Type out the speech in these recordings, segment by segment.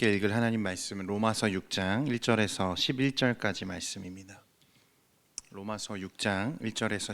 함께 읽을 하나님 말씀은 로마서 6장 1절에서 11절까지 말씀입니다. 로마서 6장 1절에서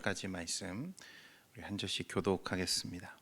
11절까지 말씀 우리 한 절씩 교독하겠습니다.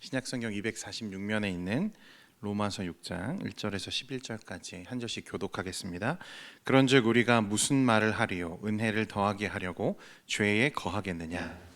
신약성경 246면에 있는 로마서 6장 1절에서 11절까지 한 절씩 교독하겠습니다. 그런즉 우리가 무슨 말을 하리요 은혜를 더하게 하려고 죄에 거하겠느냐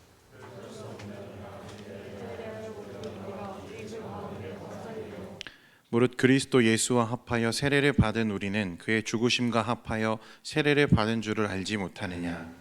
무릇 그리스도 예수와 합하여 세례를 받은 우리는 그의 죽으심과 합하여 세례를 받은 줄을 알지 못하느냐?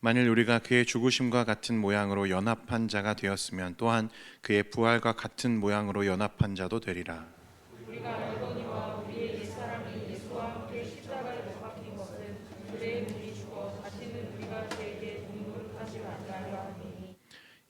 만일 우리가 그의 죽으심과 같은 모양으로 연합한 자가 되었으면 또한 그의 부활과 같은 모양으로 연합한 자도 되리라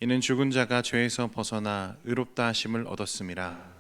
이는 죽은 자가 죄에서 벗어나 의롭다 하심을 얻었음이라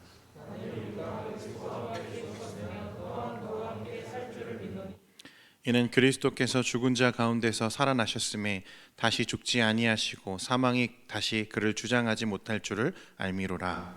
이는 그리스도께서 죽은 자 가운데서 살아나셨음에 다시 죽지 아니하시고 사망이 다시 그를 주장하지 못할 줄을 알미로라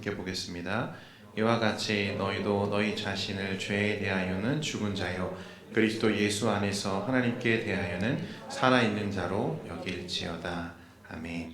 함께 보겠습니다. 이와 같이 너희도 너희 자신을 죄에 대하여는 죽은 자요 그리스도 예수 안에서 하나님께 대하여는 살아 있는 자로 여길지어다. 아멘.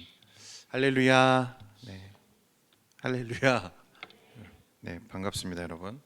할렐루야. 네. 할렐루야. 네, 반갑습니다, 여러분.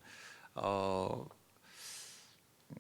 어,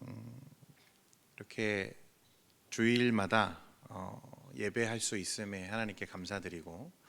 음, 이렇게 주일마다 어, 예배할 수 있음에 하나님께 감사드리고 어,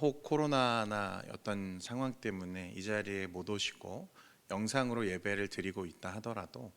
혹 코로나나 어떤 상황 때문에 이 자리에 못 오시고 영상으로 예배를 드리고 있다 하더라도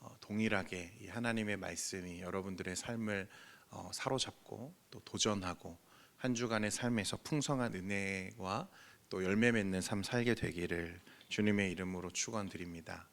어, 동일하게 이 하나님의 말씀이 여러분들의 삶을 어, 사로잡고 또 도전하고 한 주간의 삶에서 풍성한 은혜와 또 열매 맺는 삶 살게 되기를 주님의 이름으로 축원드립니다.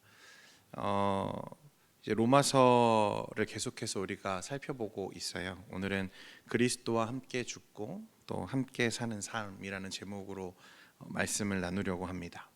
어, 이제 로마서를 계속해서 우리가 살펴보고 있어요. 오늘은 그리스도와 함께 죽고 또 함께 사는 삶이라는 제목으로 어, 말씀을 나누려고 합니다.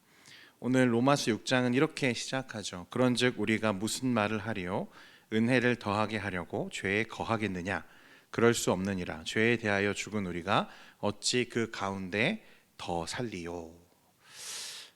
오늘 로마서 6장은 이렇게 시작하죠. 그런즉 우리가 무슨 말을 하리요 은혜를 더하게 하려고 죄에 거하겠느냐 그럴 수 없느니라 죄에 대하여 죽은 우리가 어찌 그 가운데 더 살리요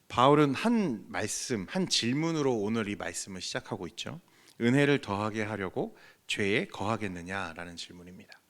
바울은 한 말씀 한 질문으로 오늘 이 말씀을 시작하고 있죠. 은혜를 더하게 하려고 죄에 거하겠느냐라는 질문입니다.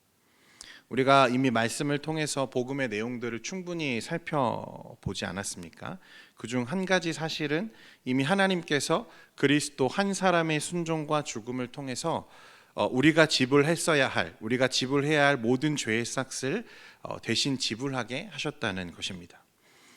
우리가 이미 말씀을 통해서 복음의 내용들을 충분히 살펴보지 않았습니까? 그중 한 가지 사실은 이미 하나님께서 그리스도 한 사람의 순종과 죽음을 통해서 어, 우리가 지불했어야 할, 우리가 지불해야 할 모든 죄의 싹을 어, 대신 지불하게 하셨다는 것입니다.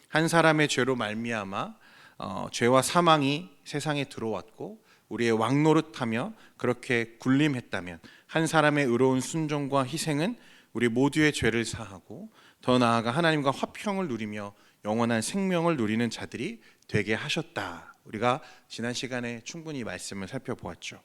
한 사람의 죄로 말미암아 어, 죄와 사망이 세상에 들어왔고 우리의 왕노릇하며 그렇게 군림했다면 한 사람의 의로운 순종과 희생은 우리 모두의 죄를 사하고 더 나아가 하나님과 화평을 누리며 영원한 생명을 누리는 자들이 되게 하셨다. 우리가 지난 시간에 충분히 말씀을 살펴보았죠.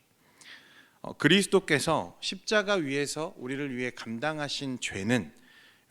어, 그리스도께서 십자가 위에서 우리를 위해 감당하신 죄는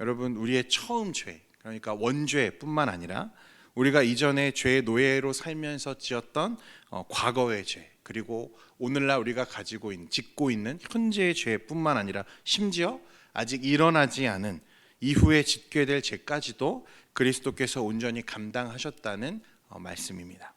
여러분 우리의 처음 죄, 그러니까 원죄뿐만 아니라 우리가 이전에 죄의 노예로 살면서 지었던 어, 과거의 죄, 그리고 오늘날 우리가 가지고 있는 짓고 있는 현재의 죄뿐만 아니라 심지어 아직 일어나지 않은 이후에 짓게 될 죄까지도 그리스도께서 온전히 감당하셨다는 어, 말씀입니다.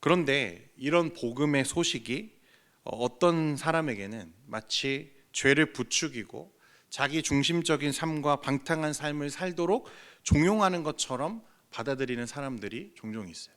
그런데 이런 복음의 소식이 어, 어떤 사람에게는 마치 죄를 부추기고 자기 중심적인 삶과 방탕한 삶을 살도록 종용하는 것처럼 받아들이는 사람들이 종종 있어요.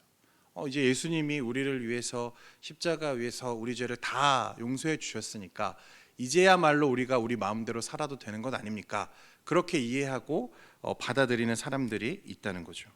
어, 이제 예수님이 우리를 위해서 십자가 위에서 우리 죄를 다 용서해 주셨으니까 이제야말로 우리가 우리 마음대로 살아도 되는 것 아닙니까? 그렇게 이해하고 어, 받아들이는 사람들이 있다는 거죠.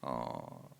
어,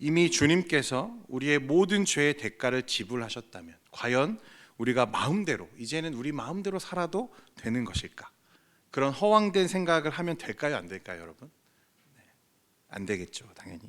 이미 주님께서 우리의 모든 죄의 대가를 지불하셨다면 과연 우리가 마음대로 이제는 우리 마음대로 살아도 되는 것일까? 그런 허황된 생각을 하면 될까요, 안 될까요, 여러분? 네, 안 되겠죠, 당연히.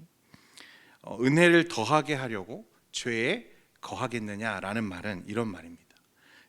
어, 은혜를 더하게 하려고 죄에 거하겠느냐라는 말은 이런 말입니다.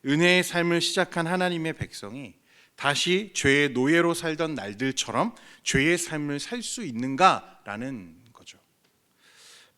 은혜의 삶을 시작한 하나님의 백성이 다시 죄의 노예로 살던 날들처럼 죄의 삶을 살 수 있는가라는 거죠.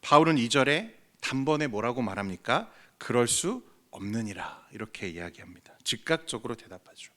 바울은 2절에 단번에 뭐라고 말합니까? 그럴 수 없느니라 이렇게 이야기합니다. 즉각적으로 대답하죠.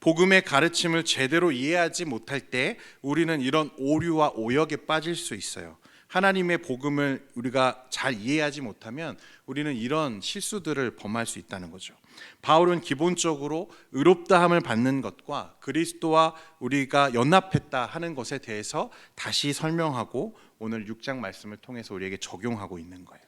복음의 가르침을 제대로 이해하지 못할 때 우리는 이런 오류와 오역에 빠질 수 있어요. 하나님의 복음을 우리가 잘 이해하지 못하면 우리는 이런 실수들을 범할 수 있다는 거죠. 바울은 기본적으로 의롭다함을 받는 것과 그리스도와 우리가 연합했다 하는 것에 대해서 다시 설명하고 오늘 6장 말씀을 통해서 우리에게 적용하고 있는 거예요.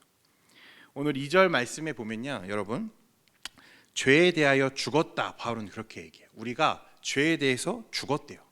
오늘 2절 말씀에 보면요. 여러분 죄에 대하여 죽었다. 바울은 그렇게 얘기해요. 우리가 죄에 대해서 죽었대요.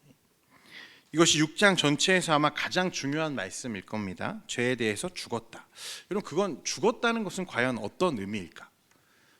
이것이 6장 전체에서 아마 가장 중요한 말씀일 겁니다. 죄에 대해서 죽었다. 여러분 그건 죽었다는 것은 과연 어떤 의미일까?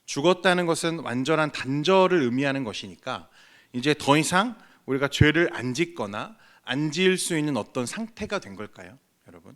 죽었다는 것은 완전한 단절을 의미하는 것이니까 이제 더 이상 우리가 죄를 안 짓거나 안 지을 수 있는 어떤 상태가 된 걸까요? 여러분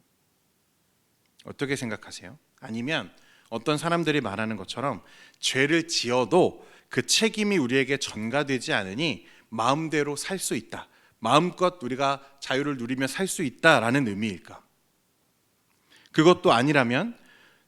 어떻게 생각하세요? 아니면 어떤 사람들이 말하는 것처럼 죄를 지어도 그 책임이 우리에게 전가되지 않으니 마음대로 살 수 있다. 마음껏 우리가 자유를 누리며 살 수 있다라는 의미일까? 그것도 아니라면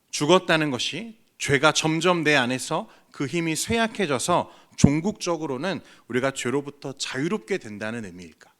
죽었다는 것이 죄가 점점 내 안에서 그 힘이 쇠약해져서 종국적으로는 우리가 죄로부터 자유롭게 된다는 의미일까?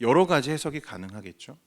여러 가지 해석이 가능하겠죠.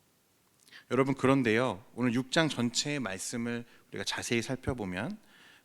여러분 그런데요. 오늘 6장 전체의 말씀을 우리가 자세히 살펴보면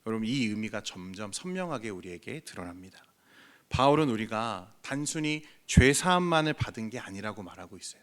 여러분 이 의미가 점점 선명하게 우리에게 드러납니다. 바울은 우리가 단순히 죄 사함만을 받은 게 아니라고 말하고 있어요.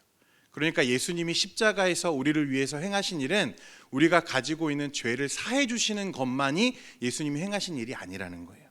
그러니까 예수님이 십자가에서 우리를 위해서 행하신 일은 우리가 가지고 있는 죄를 사해 주시는 것만이 예수님이 행하신 일이 아니라는 거예요.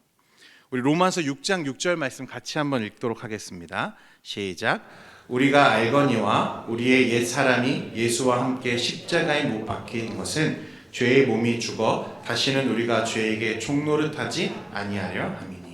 우리 로마서 6장 6절 말씀 같이 한번 읽도록 하겠습니다. 시작. 우리가 알거니와 우리의 옛 사람이 예수와 함께 십자가에 못 박힌 것은 죄의 몸이 죽어 다시는 우리가 죄에게 종노릇하지 아니하려 함이니.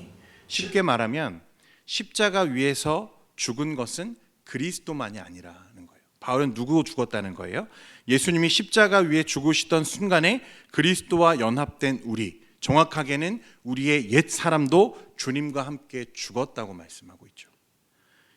쉽게 말하면 십자가 위에서 죽은 것은 그리스도만이 아니라는 거예요. 바울은 누구 죽었다는 거예요? 예수님이 십자가 위에 죽으시던 순간에 그리스도와 연합된 우리, 정확하게는 우리의 옛 사람도 주님과 함께 죽었다고 말씀하고 있죠.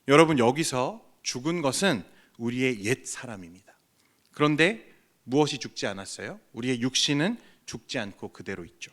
여러분 여기서 죽은 것은 우리의 옛 사람입니다. 그런데 무엇이 죽지 않았어요? 우리의 육신은 죽지 않고 그대로 있죠.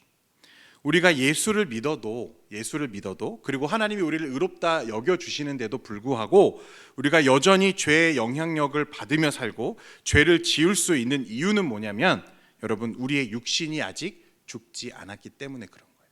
우리가 예수를 믿어도 예수를 믿어도 그리고 하나님이 우리를 의롭다 여겨 주시는데도 불구하고 우리가 여전히 죄의 영향력을 받으며 살고 죄를 지을 수 있는 이유는 뭐냐면 여러분 우리의 육신이 아직 죽지 않았기 때문에 그런 거예요.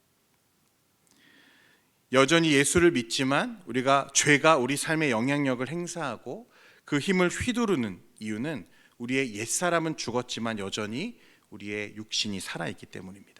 여전히 예수를 믿지만 우리가 죄가 우리 삶에 영향력을 행사하고 그 힘을 휘두르는 이유는 우리의 옛사람은 죽었지만 여전히 우리의 육신이 살아 있기 때문입니다.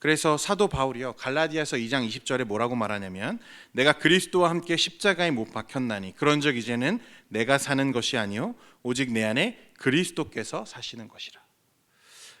그래서 사도 바울이요 갈라디아서 2장 20절에 뭐라고 말하냐면 내가 그리스도와 함께 십자가에 못 박혔나니 그런즉 이제는 내가 사는 것이 아니요 오직 내 안에 그리스도께서 사시는 것이라.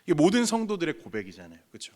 이게 모든 성도들의 고백이잖아요. 그렇죠?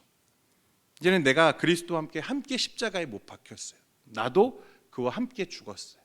이제는 내가 그리스도와 함께 함께 십자가에 못 박혔어요. 나도 그와 함께 죽었어요.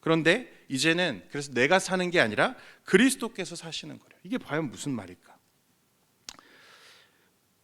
그런데 이제는 그래서 내가 사는 게 아니라 그리스도께서 사시는 거예요. 이게 과연 무슨 말일까?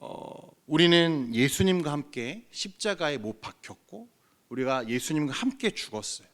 어, 우리는 예수님과 함께 십자가에 못 박혔고 우리가 예수님과 함께 죽었어요.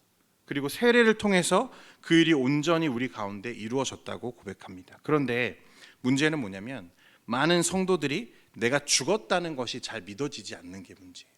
그리고 세례를 통해서 그 일이 온전히 우리 가운데 이루어졌다고 고백합니다. 그런데 문제는 뭐냐면 많은 성도들이 내가 죽었다는 것이 잘 믿어지지 않는 게 문제예요.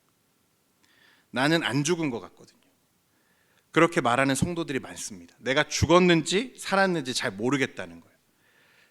나는 안 죽은 것 같거든요. 그렇게 말하는 성도들이 많습니다. 내가 죽었는지 살았는지 잘 모르겠다는 거예요.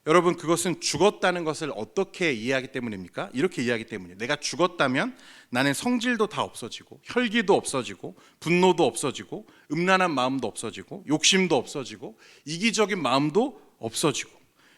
여러분 그것은 죽었다는 것을 어떻게 이해하기 때문입니까? 이렇게 이해하기 때문이에요. 내가 죽었다면 나는 성질도 다 없어지고 혈기도 없어지고 분노도 없어지고 음란한 마음도 없어지고 욕심도 없어지고 이기적인 마음도 없어지고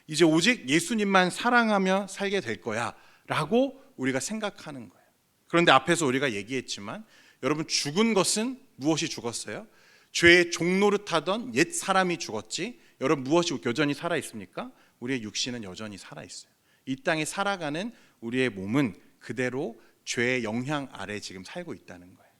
이제 오직 예수님만 사랑하며 살게 될 거야라고 우리가 생각하는 거예요. 그런데 앞에서 우리가 얘기했지만 여러분 죽은 것은 무엇이 죽었어요? 죄의 종노릇하던 옛 사람이 죽었지. 여러분 무엇이 여전히 살아 있습니까? 우리의 육신은 여전히 살아 있어요. 이 땅에 살아가는 우리의 몸은 그대로 죄의 영향 아래 지금 살고 있다는 거예요.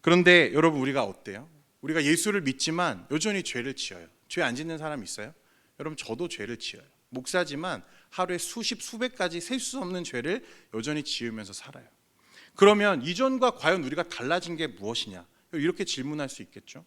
그런데 여러분 우리가 어때요? 우리가 예수를 믿지만 여전히 죄를 지어요. 죄 안 짓는 사람 있어요? 여러분 저도 죄를 지어요. 목사지만 하루에 수십 수백 가지 셀 수 없는 죄를 여전히 지으면서 살아요. 그러면 이전과 과연 우리가 달라진 게 무엇이냐? 이렇게 질문할 수 있겠죠.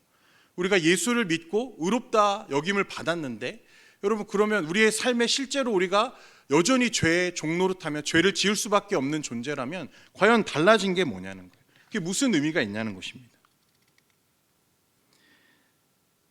우리가 예수를 믿고 의롭다 여김을 받았는데 여러분 그러면 우리의 삶에 실제로 우리가 여전히 죄의 종노릇하며 죄를 지을 수밖에 없는 존재라면 과연 달라진 게 뭐냐는 거예요. 그게 무슨 의미가 있냐는 것입니다.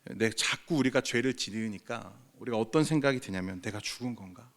내 자꾸 우리가 죄를 지으니까 우리가 어떤 생각이 드냐면 내가 죽은 건가?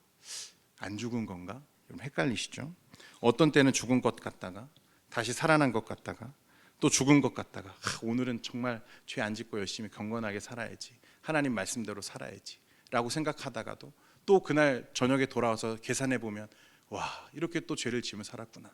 안 죽은 건가? 여러분 헷갈리시죠? 어떤 때는 죽은 것 같다가 다시 살아난 것 같다가 또 죽은 것 같다가 아, 오늘은 정말 죄 안 짓고 열심히 경건하게 살아야지 하나님 말씀대로 살아야지 라고 생각하다가도 또 그날 저녁에 돌아와서 계산해 보면 와 이렇게 또 죄를 지으며 살았구나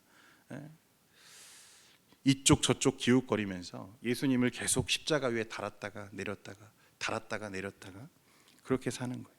예? 이쪽 저쪽 기웃거리면서 예수님을 계속 십자가 위에 달았다가 내렸다가 달았다가 내렸다가 그렇게 사는 거예요.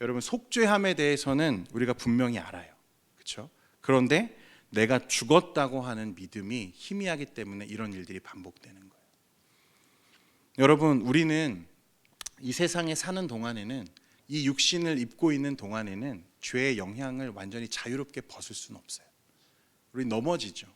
여러분 속죄함에 대해서는 우리가 분명히 알아요. 그렇죠? 그런데 내가 죽었다고 하는 믿음이 희미하기 때문에 이런 일들이 반복되는 거예요. 여러분 우리는 이 세상에 사는 동안에는 이 육신을 입고 있는 동안에는 죄의 영향을 완전히 자유롭게 벗을 수는 없어요. 우리 넘어지죠.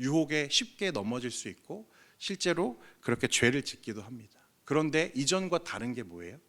유혹에 쉽게 넘어질 수 있고 실제로 그렇게 죄를 짓기도 합니다. 그런데 이전과 다른 게 뭐예요?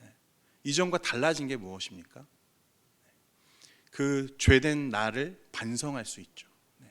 네. 이전과 달라진 게 무엇입니까? 네. 그 죄된 나를 반성할 수 있죠. 네.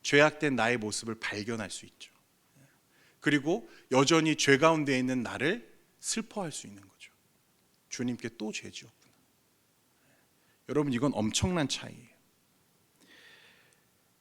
죄악된 나의 모습을 발견할 수 있죠. 네. 그리고 여전히 죄 가운데 있는 나를 슬퍼할 수 있는 거죠. 주님께 또 죄 지었구나. 네. 여러분 이건 엄청난 차이예요.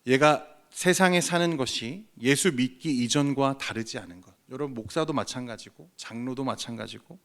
얘가 세상에 사는 것이 예수 믿기 이전과 다르지 않은 것. 여러분 목사도 마찬가지고 장로도 마찬가지고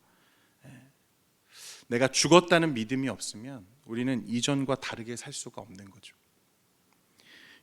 예. 내가 죽었다는 믿음이 없으면 우리는 이전과 다르게 살 수가 없는 거죠.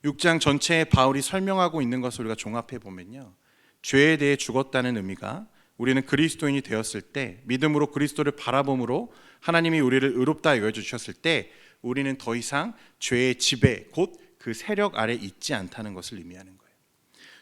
6장 전체에 바울이 설명하고 있는 것을 우리가 종합해 보면요. 죄에 대해 죽었다는 의미가 우리는 그리스도인이 되었을 때 믿음으로 그리스도를 바라봄으로 하나님이 우리를 의롭다 여겨 주셨을 때 우리는 더 이상 죄의 지배 곧 그 세력 아래 있지 않다는 것을 의미하는 거예요.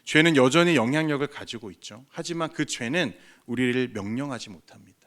죄는 여전히 영향력을 가지고 있죠. 하지만 그 죄는 우리를 명령하지 못합니다.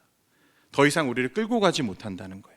더 이상 우리를 끌고 가지 못한다는 거예요.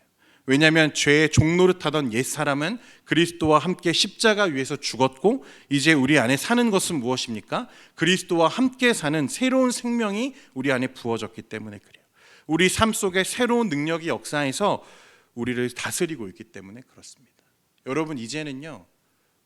왜냐하면 죄의 종노릇하던 옛 사람은 그리스도와 함께 십자가 위에서 죽었고 이제 우리 안에 사는 것은 무엇입니까? 그리스도와 함께 사는 새로운 생명이 우리 안에 부어졌기 때문에 그래요. 우리 삶 속에 새로운 능력이 역사해서 우리를 다스리고 있기 때문에 그렇습니다. 여러분 이제는요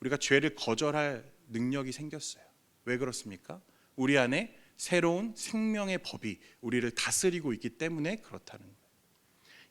우리가 죄를 거절할 능력이 생겼어요. 왜 그렇습니까? 우리 안에 새로운 생명의 법이 우리를 다스리고 있기 때문에 그렇다는 거예요.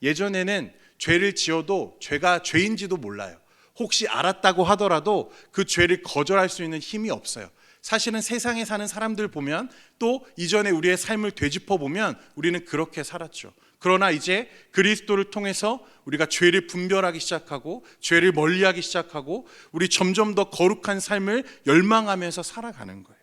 예전에는 죄를 지어도 죄가 죄인지도 몰라요. 혹시 알았다고 하더라도 그 죄를 거절할 수 있는 힘이 없어요. 사실은 세상에 사는 사람들 보면 또 이전에 우리의 삶을 되짚어 보면 우리는 그렇게 살았죠. 그러나 이제 그리스도를 통해서 우리가 죄를 분별하기 시작하고 죄를 멀리하기 시작하고 우리 점점 더 거룩한 삶을 열망하면서 살아가는 거예요.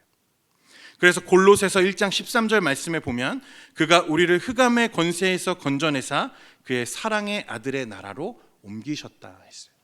그래서 골로새서 1장 13절 말씀에 보면 그가 우리를 흑암의 권세에서 건져내사 그의 사랑의 아들의 나라로 옮기셨다 했어요.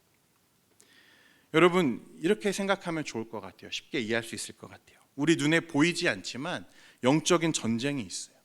여러분 이렇게 생각하면 좋을 것 같아요. 쉽게 이해할 수 있을 것 같아요. 우리 눈에 보이지 않지만 영적인 전쟁이 있어요.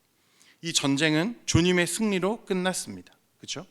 이 전쟁은 주님의 승리로 끝났습니다. 그렇죠?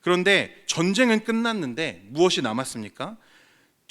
그런데 전쟁은 끝났는데 무엇이 남았습니까?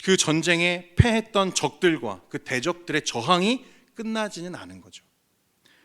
그 전쟁에 패했던 적들과 그 대적들의 저항이 끝나지는 않은 거죠.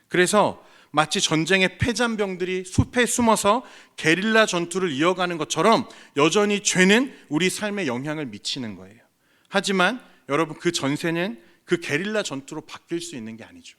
그래서 마치 전쟁의 패잔병들이 숲에 숨어서 게릴라 전투를 이어가는 것처럼 여전히 죄는 우리 삶에 영향을 미치는 거예요. 하지만 여러분 그 전세는 그 게릴라 전투로 바뀔 수 있는 게 아니죠.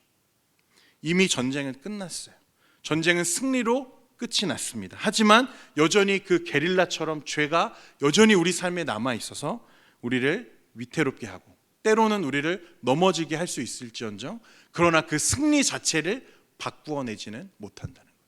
이미 전쟁은 끝났어요. 전쟁은 승리로 끝이 났습니다. 하지만 여전히 그 게릴라처럼 죄가 여전히 우리 삶에 남아 있어서 우리를 위태롭게 하고 때로는 우리를 넘어지게 할 수 있을지언정 그러나 그 승리 자체를 바꾸어 내지는 못한다는 거예요.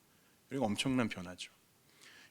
그리고 엄청난 변화죠.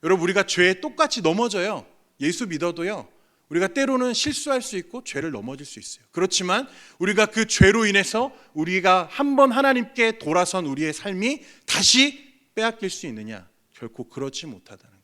여러분 우리가 죄에 똑같이 넘어져요. 예수 믿어도요. 우리가 때로는 실수할 수 있고 죄를 넘어질 수 있어요. 그렇지만 우리가 그 죄로 인해서 우리가 한 번 하나님께 돌아선 우리의 삶이 다시 빼앗길 수 있느냐? 결코 그렇지 못하다는 거예요.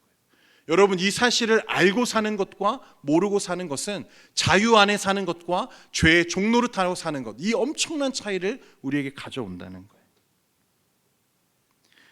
여러분 이 사실을 알고 사는 것과 모르고 사는 것은 자유 안에 사는 것과 죄의 종로를 타고 사는 것, 이 엄청난 차이를 우리에게 가져온다는 거예요.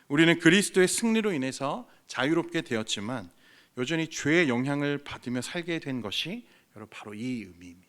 우리는 그리스도의 승리로 인해서 자유롭게 되었지만 여전히 죄의 영향을 받으며 살게 된 것이 여러분 바로 이 의미입니다.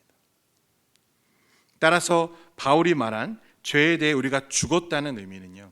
따라서 바울이 말한 죄에 대해 우리가 죽었다는 의미는요.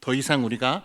더 이상 우리가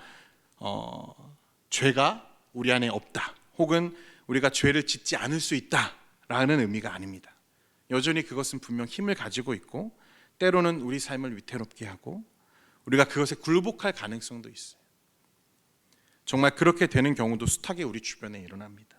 어, 죄가 우리 안에 없다. 혹은 우리가 죄를 짓지 않을 수 있다라는 의미가 아닙니다. 여전히 그것은 분명 힘을 가지고 있고 때로는 우리 삶을 위태롭게 하고 우리가 그것에 굴복할 가능성도 있어요. 정말 그렇게 되는 경우도 숱하게 우리 주변에 일어납니다.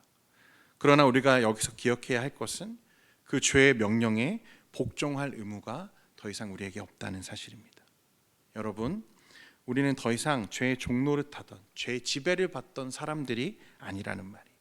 그러나 우리가 여기서 기억해야 할 것은 그 죄의 명령에 복종할 의무가 더 이상 우리에게 없다는 사실입니다. 여러분, 우리는 더 이상 죄의 종노릇하던 죄의 지배를 받던 사람들이 아니라는 말이에요.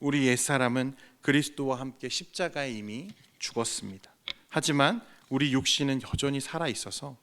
우리 옛 사람은 그리스도와 함께 십자가에 이미 죽었습니다. 하지만 우리 육신은 여전히 살아 있어서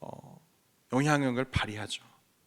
어, 영향력을 발휘하죠.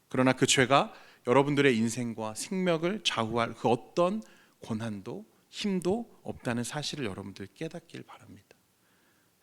그러나 그 죄가 여러분들의 인생과 생명을 좌우할 그 어떤 권한도 힘도 없다는 사실을 여러분들 깨닫길 바랍니다.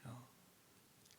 어,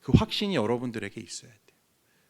그 확신이 여러분들에게 있어야 돼요.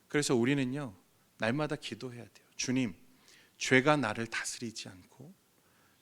그래서 우리는요 날마다 기도해야 돼요. 주님, 죄가 나를 다스리지 않고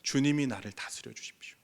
주님이 나를 다스려 주십시오.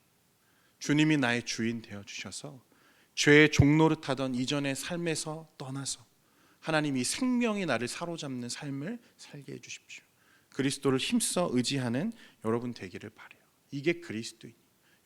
주님이 나의 주인 되어 주셔서 죄의 종노릇하던 이전의 삶에서 떠나서 하나님이 생명이 나를 사로잡는 삶을 살게 해 주십시오. 그리스도를 힘써 의지하는 여러분 되기를 바래요. 이게 그리스도인.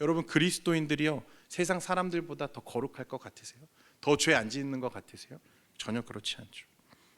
여러분 그리스도인들이요 세상 사람들보다 더 거룩할 것 같으세요? 더 죄 안 짓는 것 같으세요? 전혀 그렇지 않죠.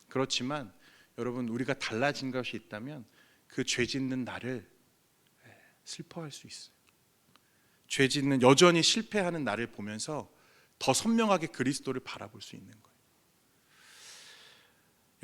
그렇지만 여러분 우리가 달라진 것이 있다면 그 죄 짓는 나를 슬퍼할 수 있어요. 죄 짓는 여전히 실패하는 나를 보면서 더 선명하게 그리스도를 바라볼 수 있는 거예요.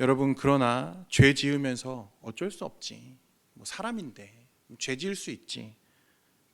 여러분 그러나 죄 지으면서 어쩔 수 없지. 뭐 사람인데 죄 지을 수 있지.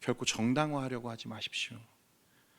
결코 정당화하려고 하지 마십시오.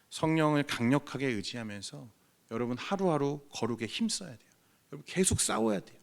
성령을 강력하게 의지하면서 여러분 하루하루 거룩에 힘써야 돼요. 여러분 계속 싸워야 돼요.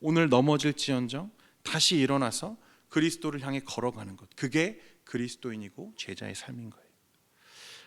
오늘 넘어질지언정 다시 일어나서 그리스도를 향해 걸어가는 것. 그게 그리스도인이고 제자의 삶인 거예요.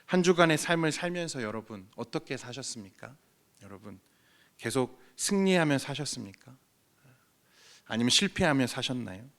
한 주간의 삶을 살면서 여러분 어떻게 사셨습니까? 여러분 계속 승리하며 사셨습니까? 아니면 실패하며 사셨나요?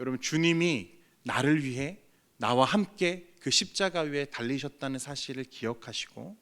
여러분 주님이 나를 위해 나와 함께 그 십자가 위에 달리셨다는 사실을 기억하시고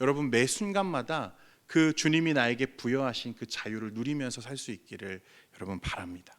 여러분 매 순간마다 그 주님이 나에게 부여하신 그 자유를 누리면서 살 수 있기를 여러분 바랍니다.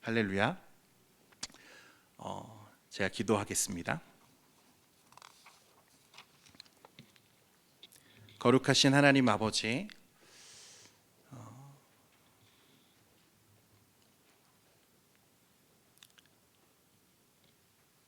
할렐루야. 어, 제가 기도하겠습니다. 거룩하신 하나님 아버지, 어,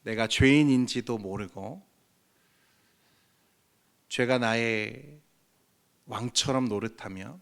내가 죄인인지도 모르고 죄가 나의 왕처럼 노릇하며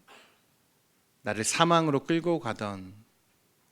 나를 사망으로 끌고 가던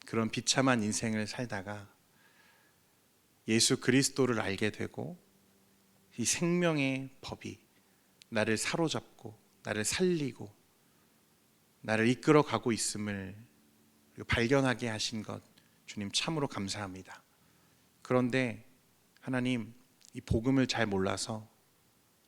그런 비참한 인생을 살다가 예수 그리스도를 알게 되고 이 생명의 법이 나를 사로잡고 나를 살리고 나를 이끌어 가고 있음을 발견하게 하신 것 주님 참으로 감사합니다. 그런데 하나님 이 복음을 잘 몰라서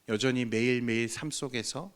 여전히 매일매일 삶 속에서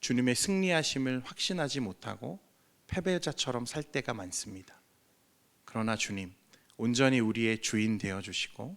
주님의 승리하심을 확신하지 못하고 패배자처럼 살 때가 많습니다. 그러나 주님, 온전히 우리의 주인 되어 주시고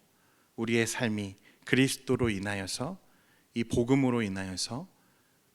우리의 삶이 그리스도로 인하여서 이 복음으로 인하여서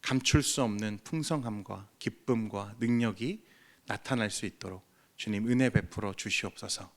감출 수 없는 풍성함과 기쁨과 능력이 나타날 수 있도록 주님 은혜 베풀어 주시옵소서.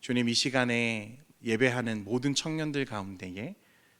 주님 이 시간에 예배하는 모든 청년들 가운데에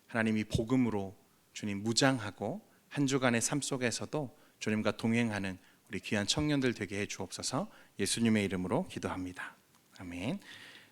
하나님 이 복음으로 주님 무장하고 한 주간의 삶 속에서도 주님과 동행하는 우리 귀한 청년들 되게 해 주옵소서. 예수님의 이름으로 기도합니다. 아멘.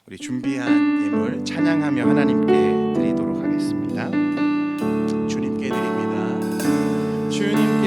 우리 준비한 예물 찬양하며 하나님께 드리도록 하겠습니다. 주님께 드립니다. 주님